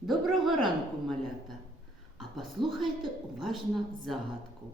Доброго ранку, малята. А послухайте уважно загадку.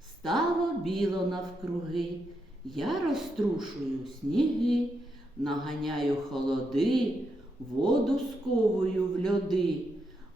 Стало біло навкруги, я розтрушую сніги, наганяю холоди, воду сковую в льоди.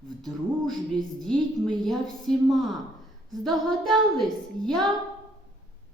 В дружбі з дітьми я всіма. Здогадались я?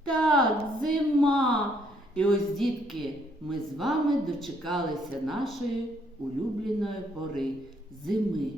Так, зима. І ось, дітки, ми з вами дочекалися нашої улюбленої пори зими.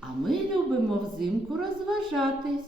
А ми любимо взимку розважатись.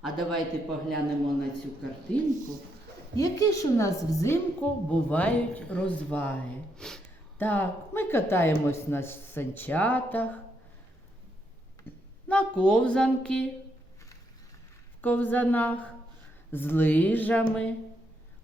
А давайте поглянемо на цю картинку. Які ж у нас взимку бувають розваги? Так, ми катаємось на санчатах, на ковзанки в ковзанах, з лижами.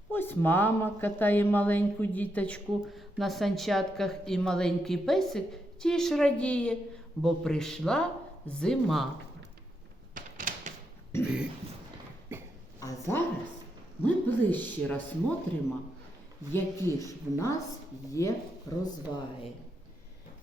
Ось мама катає маленьку діточку на санчатках, і маленький песик тіж радіє, бо прийшла зима. А зараз ми ближче розсмотримо, які ж в нас є розваги.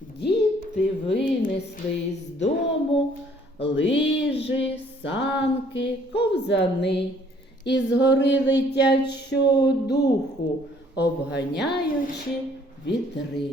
Діти винесли із дому лижі, санки, ковзани, і згори летять щодуху, обганяючи вітри.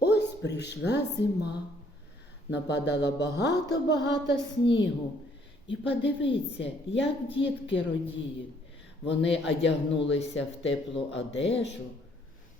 Ось прийшла зима. Нападало багато-багато снігу. І подивіться, як дітки родіють. Вони одягнулися в теплу одежу,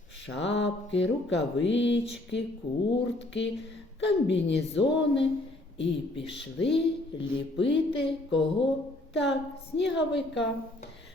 шапки, рукавички, куртки, комбінезони і пішли ліпити кого так, сніговика.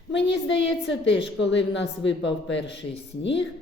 Мені здається, теж, коли в нас випав перший сніг,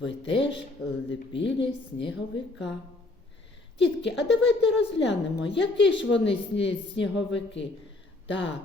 ви теж лепили сніговика. Дітки, а давайте розглянемо, які ж вони сні- сніговики. Так,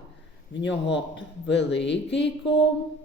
в нього великий ком,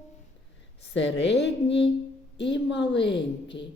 середній і маленький.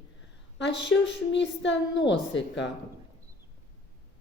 А що ж вмісто носика?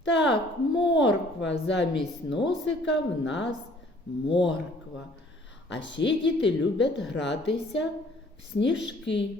Так, морква. Замість носика в нас морква. А ще діти люблять гратися в сніжки.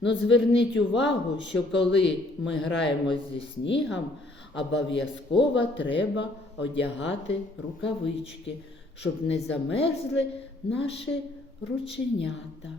Ну, зверніть увагу, що коли ми граємо зі снігом, обов'язково треба одягати рукавички, щоб не замерзли наші рученята.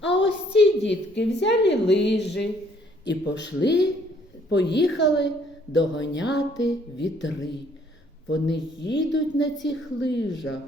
А ось ці дітки взяли лижі і пошли, поїхали доганяти вітри. Вони їдуть на цих лижах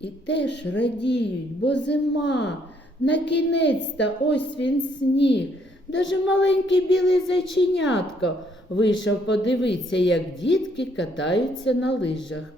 і теж радіють, бо зима. На кінець та ось він сніг. Даже маленький білий зайченятко вийшов подивитися, як дітки катаються на лижах.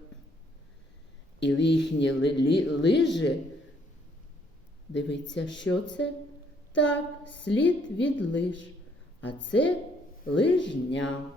І їхні ли- лі- лижі, дивіться, що це? Так, слід від лиж. А це лижня.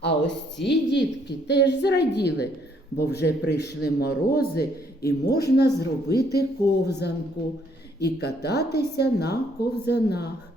А ось ці дітки теж зраділи, бо вже прийшли морози і можна зробити ковзанку і кататися на ковзанах.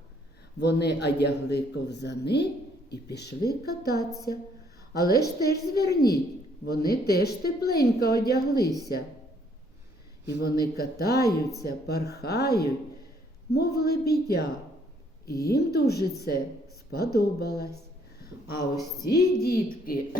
Вони одягли ковзани і пішли кататися. Але ж теж зверніть, вони теж тепленько одяглися. І вони катаються, пархають, мов лебідя. І їм дуже це сподобалось. А ось ці дітки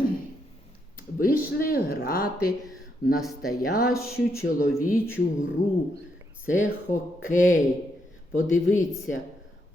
вийшли грати в настоящу чоловічу гру. Це хокей. Подивіться,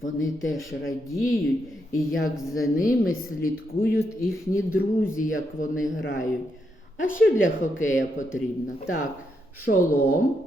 вони теж радіють, і як за ними слідкують їхні друзі, як вони грають. А що для хокея потрібно? Так, шолом,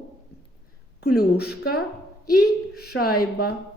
клюшка і шайба.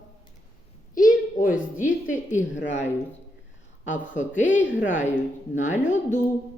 І ось діти і грають. А в хокей грають на льоду.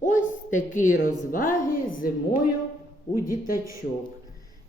Ось такі розваги зимою у діточок.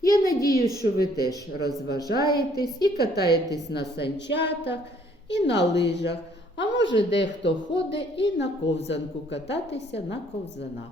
Я надію, що ви теж розважаєтесь і катаєтесь на санчатах, і на лижах, а може дехто ходить і на ковзанку кататися на ковзанах.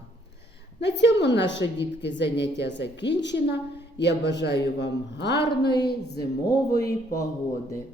На цьому наше дітки заняття закінчено. Я бажаю вам гарної зимової погоди.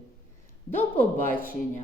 До побачення!